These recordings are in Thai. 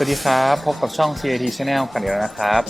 สวัสดีครับ พบกับช่อง CAT Channel กันอีกแล้วนะครับ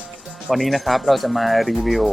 วันนี้นะครับเราจะมารีวิว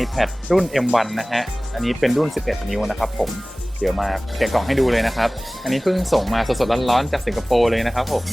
iPad รุ่น M1 นะฮะ อันนี้เป็นรุ่น 11 นิ้วนะครับผม เดี๋ยวมาแกะกล่องให้ดูเลยนะครับ อันนี้เพิ่งส่งมาสดๆร้อนๆจากสิงคโปร์เลยนะครับผม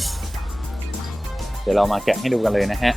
เดี๋ยวเรามาแกะให้ดูกันเลยนะฮะ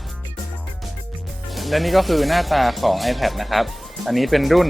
และนี่ก็คือหน้าตาของ iPad นะครับ อันนี้เป็นรุ่น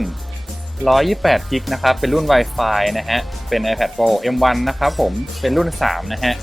128กิกนะครับ เป็นรุ่น Wi-Fi นะฮะ เป็น iPad Pro M1 นะครับผม เป็นรุ่น 3 นะฮะ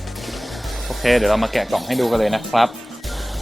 โอเค เดี๋ยวเรามาแกะกล่องให้ดูกันเลยนะครับ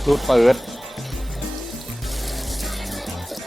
รูดเปิด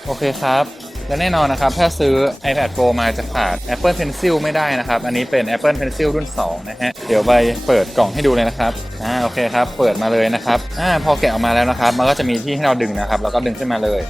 โอเคครับ และแน่นอนนะครับ ถ้าซื้อ iPad Pro มาจะขาด Apple Pencil ไม่ได้นะครับ อันนี้เป็น Apple Pencil รุ่น 2 นะฮะ เดี๋ยวไปเปิดกล่องให้ดูเลยนะครับ อ่า โอเคครับ เปิดมาเลยนะครับ อ่า พอแกะออกมาแล้วนะครับ มันก็จะมีที่ให้เราดึงนะครับ แล้วก็ดึงขึ้นมาเลย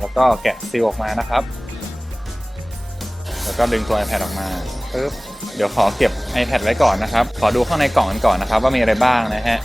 แล้วก็แกะซีลออกมานะครับ แล้วก็ดึงตัว iPad ออกมาปึ๊บ เดี๋ยวขอเก็บ iPad ไว้ก่อนนะครับ ขอดูข้างในกล่องกันก่อนนะครับ ว่ามีอะไรบ้างนะฮะ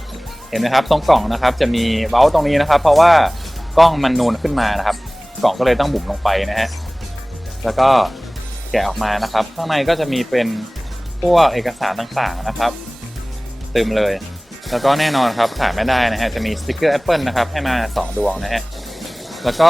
เห็นไหมครับตรงกล่องนะครับจะมีเว้าตรงนี้นะครับ เพราะว่ากล้องมันนูนขึ้นมานะครับ กล่องก็เลยต้องบุ๋มลงไปนะฮะ แล้วก็แกะออกมานะครับ ข้างในก็จะมีเป็นพวกเอกสารต่างๆนะครับเต็มเลย แล้วก็แน่นอนครับขาดไม่ได้นะฮะจะมีสติกเกอร์ Apple นะครับให้มา 2 ดวงนะฮะแล้วก็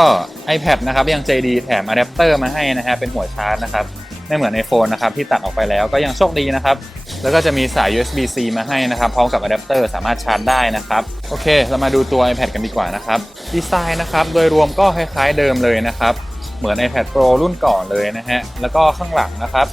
iPad นะครับยังใจดีแถมอะแดปเตอร์มาให้นะฮะเป็นหัวชาร์จนะครับ ไม่เหมือน iPhone นะครับที่ตัดออกไปแล้วก็ยังโชคดีนะครับ แล้วก็จะมีสาย USB-C มาให้นะครับพร้อมกับอะแดปเตอร์สามารถชาร์จได้นะครับ โอเค เรามาดูตัว iPad กันดีกว่านะครับดีไซน์นะครับโดยรวมก็คล้ายๆเดิมเลยนะครับ เหมือน iPad Pro รุ่นก่อนเลยนะฮะแล้วก็ข้างหลังนะครับ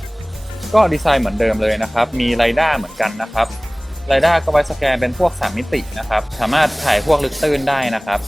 ก็ดีไซน์เหมือนเดิมเลยนะครับ มีไรด้าเหมือนกันนะครับไรด้าก็ไว้สแกนเป็นพวก 3 มิตินะครับ สามารถถ่ายพวกลึกตื้นได้นะครับ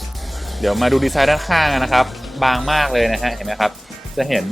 เดี๋ยวมาดูดีไซน์ด้านข้างนะครับ บางมากเลยนะฮะเห็นไหมครับ จะเห็น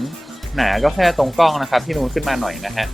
หนาก็แค่ตรงกล้องนะครับที่นูนขึ้นมาหน่อยนะฮะ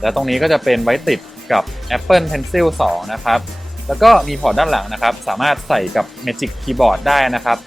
แล้วตรงนี้ก็จะเป็นไว้ติดกับ Apple Pencil 2 นะครับ แล้วก็มีพอร์ตด้านหลังนะครับ สามารถใส่กับ Magic Keyboard ได้นะครับ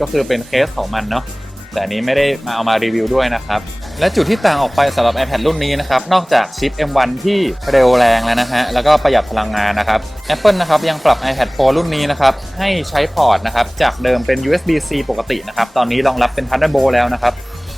ก็คือเป็นเคสของมันเนาะแต่อันนี้ไม่ได้มาเอามารีวิวด้วยนะครับ และจุดที่ต่างออกไปสำหรับ iPad รุ่นนี้นะครับ นอกจากชิป M1 ที่เร็วแรงแล้วนะฮะ แล้วก็ประหยัดพลังงานนะครับ Apple นะครับยังปรับ iPad Pro รุ่นนี้นะครับ ให้ใช้พอร์ตนะครับ จากเดิมเป็น USB-C ปกตินะครับ ตอนนี้รองรับเป็น Thunderbolt แล้วนะครับ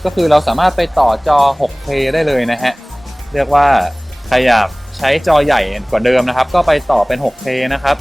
ก็คือเราสามารถไปต่อจอ 6K ได้เลยนะฮะ เรียกว่าใครอยากใช้จอใหญ่กว่าเดิมนะครับ ก็ไปต่อเป็น 6K นะครับ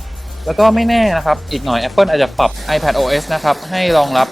แล้วก็ไม่แน่นะครับ อีกหน่อย Apple อาจจะปรับ iPad OS นะครับ ให้รองรับ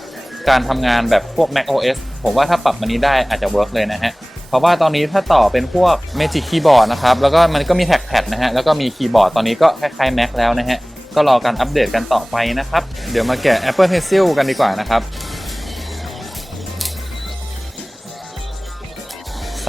การทำงานแบบพวก Mac OS ผมว่าถ้าปรับมันนี้ได้อาจจะเวิร์กเลยนะฮะ เพราะว่าตอนนี้ถ้าต่อเป็นพวก Magic Keyboard นะครับ แล้วก็มันก็มีแท็กแพดนะฮะ แล้วก็มีคีย์บอร์ดตอนนี้ก็คล้ายๆ Mac แล้วนะฮะ ก็รอการอัปเดตกันต่อไปนะครับ เดี๋ยวมาแกะ Apple Pencil กันดีกว่านะครับ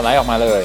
ไลด์ออกมาเลย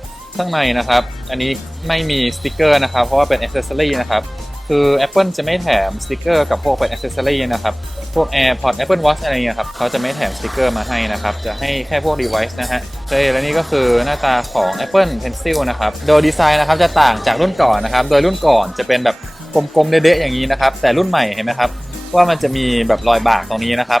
ข้างในนะครับ อันนี้ไม่มีสติกเกอร์นะครับ เพราะว่าเป็นอ c เซ s ซอรีนะครับ คือ Apple จะไม่แถมสติกเกอร์กับพวกเป็นอ c เซ s ซอรีนะครับ พวก AirPods Apple Watch อะไรเงี้ยครับเขาจะไม่แถมสติกเกอร์มาให้นะครับ จะให้แค่พวก device นะฮะโอเคและนี่ก็คือหน้าตาของ Apple Pencil นะครับ โดยดีไซน์นะครับจะต่างจากรุ่นก่อนนะครับ โดยรุ่นก่อนจะเป็นแบบกลมๆเด๊ะๆอย่างนี้นะครับ แต่รุ่นใหม่เห็นไหมครับว่ามันจะมีแบบรอยบากตรงนี้นะครับ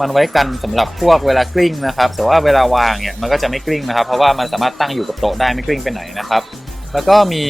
มันไว้กันสำหรับพวกเวลากลิ้งนะครับแต่ว่าเวลาวางเนี่ยมันก็จะไม่กลิ้งนะครับ เพราะว่ามันสามารถตั้งอยู่กับโต๊ะได้ไม่กลิ้งไปไหนนะครับ แล้วก็มี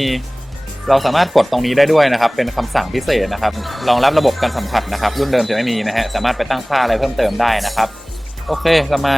เราสามารถกดตรงนี้ได้ด้วยนะครับ เป็นคำสั่งพิเศษนะครับรองรับระบบการสัมผัสนะครับ รุ่นเดิมจะไม่มีนะฮะสามารถไปตั้งค่าอะไรเพิ่มเติมได้นะครับ โอเคเรามา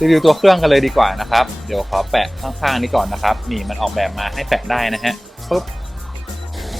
รีวิวตัวเครื่องกันเลยดีกว่านะครับ เดี๋ยวขอแปะข้างๆนี้ก่อนนะครับ นี่มันออกแบบมาให้แปะได้นะฮะปุ๊บ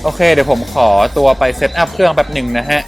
โอเค เดี๋ยวผมขอตัวไปเซตอัพเครื่องแป๊บหนึ่งนะฮะ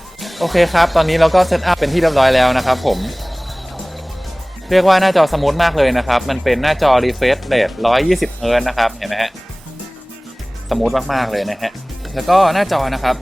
โอเคครับ ตอนนี้เราก็เซตอัพเป็นที่เรียบร้อยแล้วนะครับผม เรียกว่าหน้าจอสมูทมากเลยนะครับ มันเป็นหน้าจอ refresh rate 120 Hz นะครับ เห็นไหมฮะ สมูทมาก ๆ เลยนะฮะ แล้วก็หน้าจอนะครับ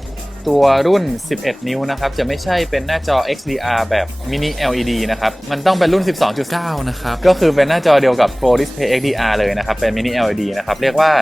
ตัวรุ่น 11 นิ้วนะครับ จะไม่ใช่เป็นหน้าจอ XDR แบบ mini LED นะครับ มันต้องเป็นรุ่น 12.9 นะครับ ก็คือเป็นหน้าจอเดียวกับ Pro Display XDR เลยนะครับ เป็น mini LED นะครับ เรียกว่า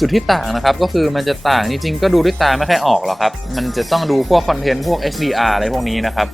จุดที่ต่างนะครับก็คือมันจะต่างจริงๆก็ดูด้วยตาไม่ค่อยออกหรอกครับ มันจะต้องดูพวกคอนเทนต์พวก HDR อะไรพวกนี้นะครับ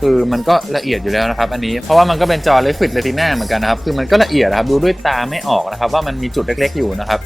คือมันก็ละเอียดอยู่แล้วนะครับ อันนี้เพราะว่ามันก็เป็นจอ Reflex Retina เหมือนกันนะครับ คือมันก็ละเอียดครับดูด้วยตาไม่ออกนะครับ ว่ามันมีจุดเล็กๆอยู่นะครับ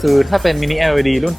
คือถ้าเป็น mini LED รุ่น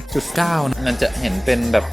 12.9นะมันจะเห็นเป็นแบบ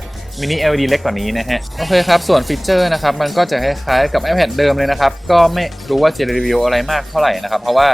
mini LED เล็กกว่านี้นะฮะ โอเคครับ ส่วนฟีเจอร์นะครับ มันก็จะคล้ายๆกับ iPad เดิมเลยนะครับ ก็ไม่รู้ว่าจะรีวิวอะไรมากเท่าไหร่นะครับ เพราะว่า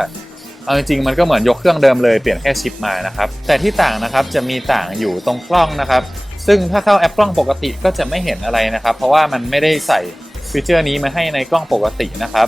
เอาจริงๆมันก็เหมือนยกเครื่องเดิมเลยเปลี่ยนแค่ชิปมานะครับแต่ที่ต่างนะครับจะมีต่างอยู่ตรงกล้องนะครับ ซึ่งถ้าเข้าแอปกล้องปกติก็จะไม่เห็นอะไรนะครับ เพราะว่ามันไม่ได้ใส่ฟีเจอร์นี้มาให้ในกล้องปกตินะครับ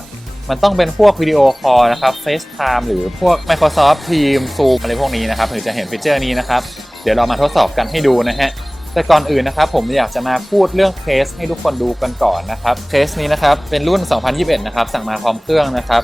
มันต้องเป็นพวกวิดีโอคอลนะครับ FaceTime หรือพวก Microsoft Teams Zoom อะไรพวกนี้นะครับถึงจะเห็นฟีเจอร์นี้นะครับเดี๋ยวเรามาทดสอบกันให้ดูนะฮะแต่ก่อนอื่นนะครับผมอยากจะมาพูดเรื่องเคสให้ทุกคนดูกันก่อนนะครับเคสนี้นะครับเป็นรุ่น 2021 นะครับสั่งมาพร้อมเครื่องนะครับ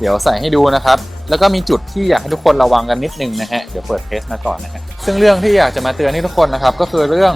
เดี๋ยวใส่ให้ดูนะครับ แล้วก็มีจุดที่อยากให้ทุกคนระวังกันนิดนึงนะฮะ เดี๋ยวเปิดเคสมาก่อนนะฮะ ซึ่งเรื่องที่อยากจะมาเตือนให้ทุกคนนะครับ ก็คือเรื่อง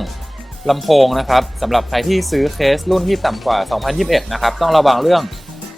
ลำโพงนะครับสำหรับใครที่ซื้อเคสรุ่นที่ต่ำกว่า 2021 นะครับ ต้องระวังเรื่อง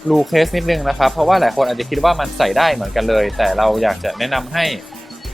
รูเคสนิดนึงนะครับ เพราะว่าหลายคนอาจจะคิดว่ามันใส่ได้เหมือนกันเลย แต่เราอยากจะแนะนำให้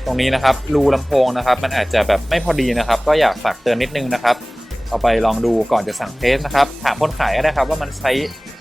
ตรงนี้นะครับรูลำโพงนะครับ มันอาจจะแบบไม่พอดีนะครับ ก็อยากฝากเตือนนิดนึงนะครับ เอาไปลองดูก่อนจะสั่งเคสนะครับ ถามคนขายก็ได้ครับว่ามันใช้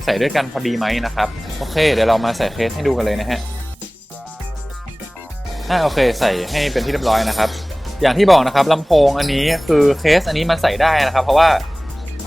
ใส่ด้วยกันพอดีไหมนะครับ โอเค เดี๋ยวเรามาใส่เคสให้ดูกันเลยนะฮะอ่าโอเค ใส่ให้เป็นที่เรียบร้อยนะครับ อย่างที่บอกนะครับลำโพงอันนี้คือเคสอันนี้มันใส่ได้นะครับ เพราะว่า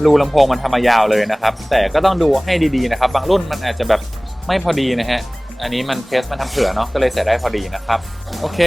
รูลำโพงมันทำมายาวเลยนะครับ แต่ก็ต้องดูให้ดีๆนะครับ บางรุ่นมันอาจจะแบบไม่พอดีนะฮะ อันนี้มันเคสมันทำเผื่อเนาะ ก็เลยใส่ได้พอดีนะครับ โอเค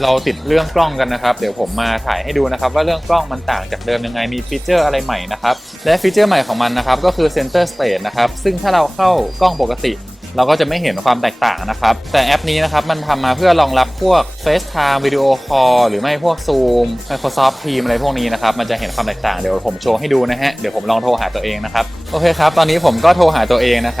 เราติดเรื่องกล้องกันนะครับ เดี๋ยวผมมาถ่ายให้ดูนะครับ ว่าเรื่องกล้องมันต่างจากเดิมยังไงมีฟีเจอร์อะไรใหม่นะครับ และฟีเจอร์ใหม่ของมันนะครับก็คือ Center Stage นะครับ ซึ่งถ้าเราเข้ากล้องปกติเราก็จะไม่เห็นความแตกต่างนะครับ แต่แอปนี้นะครับ มันทำมาเพื่อรองรับพวก FaceTime วิดีโอคอลหรือไม่พวก Zoom Microsoft Teams อะไรพวกนี้นะครับ มันจะเห็นความแตกต่าง เดี๋ยวผมโชว์ให้ดูนะฮะ เดี๋ยวผมลองโทรหาตัวเองนะครับ โอเคครับ ตอนนี้ผมก็โทรหาตัวเองนะค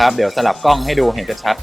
รับ เดี๋ยวสลับกล้องให้ดูเห็นชัด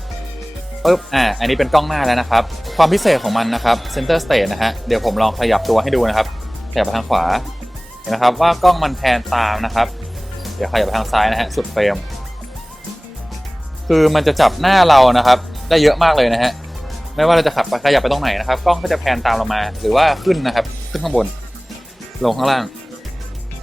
ปึ๊บอ่าอันนี้เป็นกล้องหน้าแล้วนะครับ ความพิเศษของมันนะครับ Center Stage นะฮะเดี๋ยวผมลองขยับตัวให้ดูนะครับขยับไปทางขวาเห็นนะครับว่ากล้องมันแพนตามนะครับ เดี๋ยวขยับไปทางซ้ายนะฮะสุดเฟรมคือมันจะจับหน้าเรานะครับ ได้เยอะมากเลยนะฮะไม่ว่าเราจะขับไปขยับไปตรงไหนนะครับกล้องก็จะแพนตามเรามา หรือว่าขึ้นนะครับ ขึ้นข้างบน ลงข้างล่าง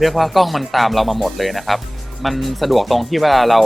เรียกว่ากล้องมันตามเรามาหมดเลยนะครับ มันสะดวกตรงที่เวลาเรา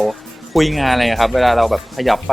คุยงานอะไรครับ เวลาเราแบบขยับไป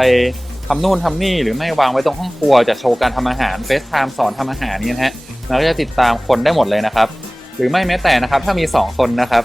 ทำนู่นทำนี่หรือไม่วางไว้ตรงห้องครัวจะโชว์การทำอาหารเฟซไทม์สอนทำอาหารนี่นะฮะเราก็จะติดตามคนได้หมดเลยนะครับ หรือไม่แม้แต่นะครับ ถ้ามี 2 คนนะครับ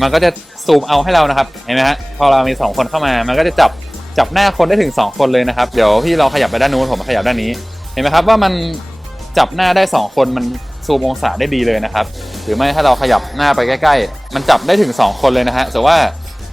มันก็จะซูมเอาให้เรานะครับเห็นไหมฮะพอเรามี 2 คนเข้ามา มันก็จะจับจับหน้าคนได้ถึง 2 คนเลยนะครับเดี๋ยวพี่เราขยับไปด้านนู้นผมขยับด้านนี้ เห็นไหมครับว่ามันจับหน้าได้ 2 คนมันซูมองศาได้ดีเลยนะครับ หรือไม่ถ้าเราขยับหน้าไปใกล้ ๆ มันจับได้ถึง 2 คนเลยนะฮะแต่ว่า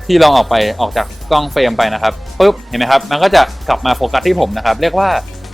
พี่ลองออกไปออกจากกล้องเฟรมไปนะครับปุ๊บเห็นไหมครับ มันก็จะกลับมาโฟกัสที่ผมนะครับ เรียกว่า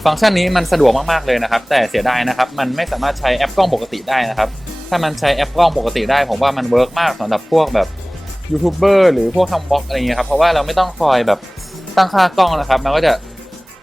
ฟังก์ชันนี้มันสะดวกมากๆเลยนะครับ แต่เสียดายนะครับ มันไม่สามารถใช้แอปกล้องปกติได้นะครับ ถ้ามันใช้แอปกล้องปกติได้ ผมว่ามันเวิร์กมากสำหรับพวกแบบยูทูบเบอร์หรือพวกทำบล็อกอะไรเงี้ยครับเพราะว่าเราไม่ต้องคอยแบบตั้งค่ากล้องนะครับ มันก็จะ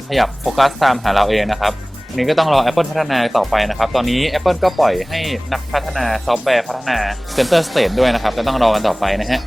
ขยับโฟกัสตามหาเราเองนะครับอันนี้ก็ต้องรอ Apple พัฒนาต่อไปนะครับ ตอนนี้ Apple ก็ปล่อยให้นักพัฒนาซอฟต์แวร์พัฒนา Center Stage ด้วยนะครับ ก็ต้องรอกันต่อไปนะฮะ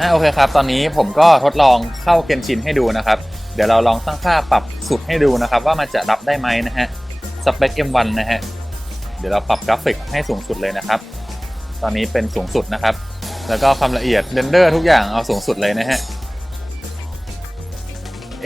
อะโอเคครับ ตอนนี้ผมก็ทดลองเข้าเกนชินให้ดูนะครับ เดี๋ยวเราลองตั้งค่าปรับสุดให้ดูนะครับ ว่ามันจะรับได้ไหมนะฮะสเปค M1 นะฮะเดี๋ยวเราปรับกราฟิกให้สูงสุดเลยนะครับ ตอนนี้เป็นสูงสุดนะครับ แล้วก็ความละเอียดเรนเดอร์ทุกอย่างเอาสูงสุดเลยนะฮะ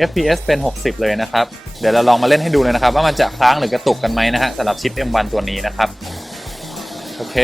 FPS เป็น 60 เลยนะครับ เดี๋ยวเราลองมาเล่นให้ดูเลยนะครับ ว่ามันจะค้างหรือกระตุกกันไหมนะฮะสำหรับชิป M1 ตัวนี้นะครับ โอเค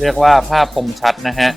เรียกว่าภาพคมชัดนะฮะ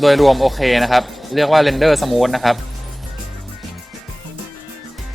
โดยรวมโอเคนะครับ เรียกว่าเรนเดอร์สมูทนะครับ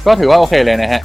ก็ถือว่าโอเคเลยนะฮะ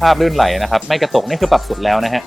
ภาพลื่นไหลนะครับ ไม่กระตกนี่คือปรับสุดแล้วนะฮะ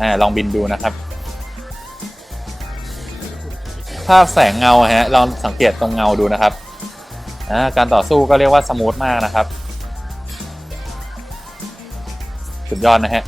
อ่าลองบินดูนะครับ ภาพแสงเงาฮะลองสังเกตตรงเงาดูนะครับอ่าการต่อสู้ก็เรียกว่าสมูทมากนะครับ สุดยอดนะฮะ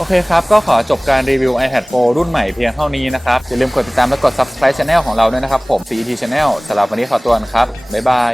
โอเคครับ ก็ขอจบการรีวิว iPad Pro รุ่นใหม่เพียงเท่านี้นะครับ อย่าลืมกดติดตามและกด subscribe channel ของเราด้วยนะครับผม CET Channel สำหรับวันนี้ขอตัวนะครับ บ๊ายบาย